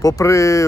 Попри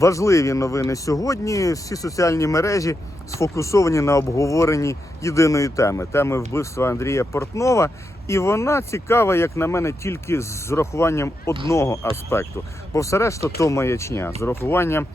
важливі новини сьогодні, всі соціальні мережі сфокусовані на обговоренні єдиної теми теми вбивства Андрія Портнова. І вона цікава, як на мене, тільки з урахуванням одного аспекту, бо все решта то маячня з урахуванням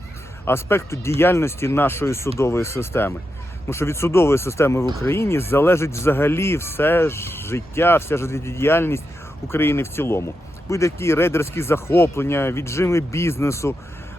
аспекту діяльності нашої судової системи. Тому що від судової системи в Україні залежить взагалі все життя, вся життєдіяльність України в цілому. Будь-які рейдерські захоплення, віджими бізнесу,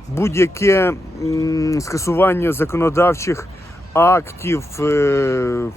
будь-яке скасування законодавчих актів, е,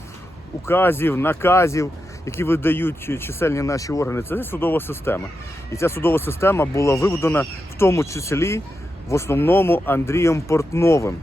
указів, наказів, які видають чисельні наші органи. Це судова система. І ця судова система була вибудована в тому числі в основному Андрієм Портновим.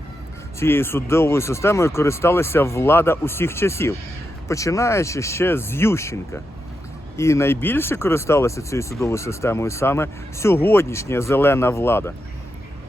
Цією судовою системою користалася влада усіх часів, починаючи ще з Ющенка. І найбільше користалася цією судовою системою саме сьогоднішня зелена влада.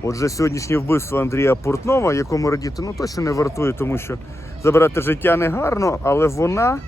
Отже, сьогоднішнє вбивство Андрія Портнова, якому радіти ну точно не вартує, тому що забирати життя не гарно, але вона,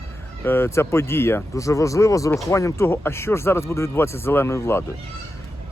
е, ця подія, дуже важлива з урахуванням того, а що ж зараз буде відбуватися з зеленою владою.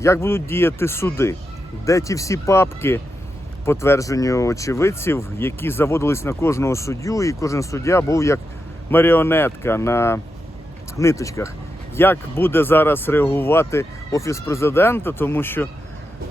Як будуть діяти суди? Де ті всі папки по твердженню очевидців, які заводились на кожного суддю, і кожен суддя був як маріонетка на ниточках. Як буде зараз реагувати офіс президента, тому що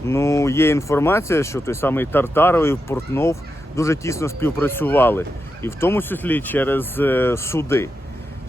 ну є інформація, що той самий Тартаров і Портнов дуже тісно співпрацювали, і в тому числі через е, суди.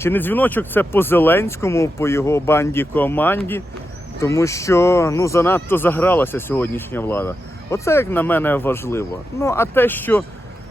Чи не дзвіночок це по Зеленському, по його банді команді, тому що ну занадто загралася сьогоднішня влада. Оце як на мене важливо. Ну а те, що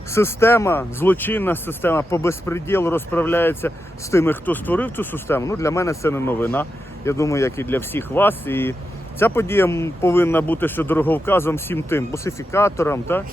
система, злочинна система по безпреділу розправляється з тими, хто створив цю систему. Ну для мене це не новина. Я думаю, як і для всіх вас. І ця подія повинна бути ще дороговказом всім тим босифікаторам, та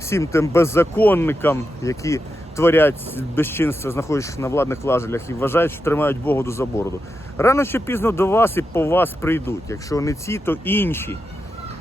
всім тим беззаконникам, які творять безчинство, знаходячись на владних важелях і вважають, що тримають Богоду за бороду. Рано чи пізно до вас і по вас прийдуть. Якщо не ці, то інші.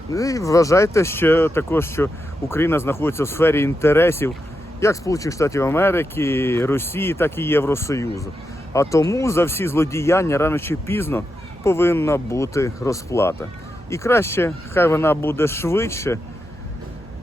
Ну і вважайте ще також, що Україна знаходиться в сфері інтересів як Сполучених Штатів Америки, Росії, так і Євросоюзу. А тому за всі злодіяння рано чи пізно повинна бути розплата. І краще, хай вона буде швидше,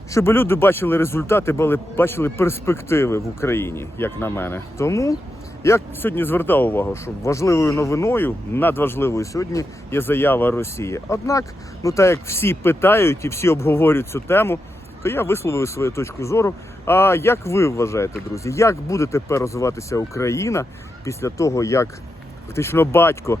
щоб люди бачили результати, бачили перспективи в Україні, як на мене. Тому я сьогодні звертав увагу, що важливою новиною, надважливою сьогодні є заява Росії. Однак, ну так як всі питають і всі обговорюють цю тему, то я висловив свою точку зору. А як ви вважаєте, друзі, як буде тепер розвиватися Україна після того, як фактично батько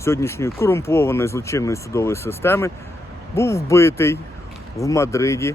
сьогоднішньої корумпованої злочинної судової системи був вбитий в Мадриді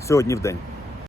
сьогодні в день?